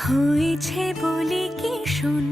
হয়েছে বলে কি শোন?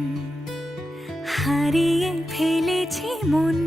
হারিয়ে ফেলেছি মন।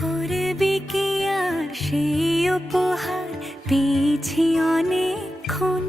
করবি কি আর সেই উপহার পেয়েছি অনেকক্ষণ।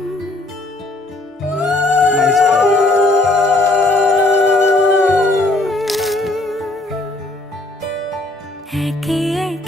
একে একে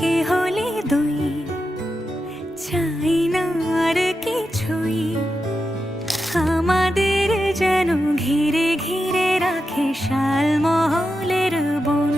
রাখে শাল মহলের বন।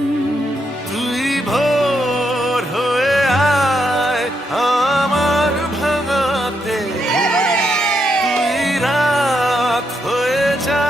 তুই ভোর হয়ে আয় আমার ভাঙাতে। তুই রাত হয়ে যা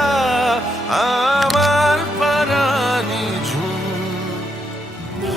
আমার পারানি ঝুম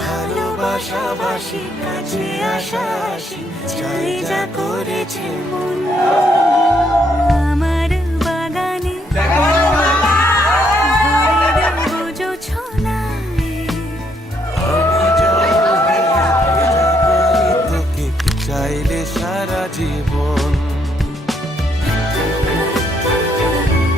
ভালোবাসাবাসি কাছে আসা আসি, চাই যা করেছে মন।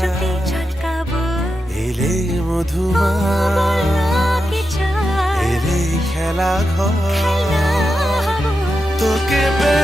চুপি এলে মধুমা। এলে খেলা ঘর। তোকে পেল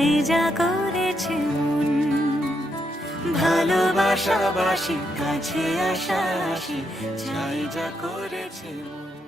চাই যা করেছে মন? ভালোবাসাবাসি কাছে আসা আসি চাই যা করেছে মন।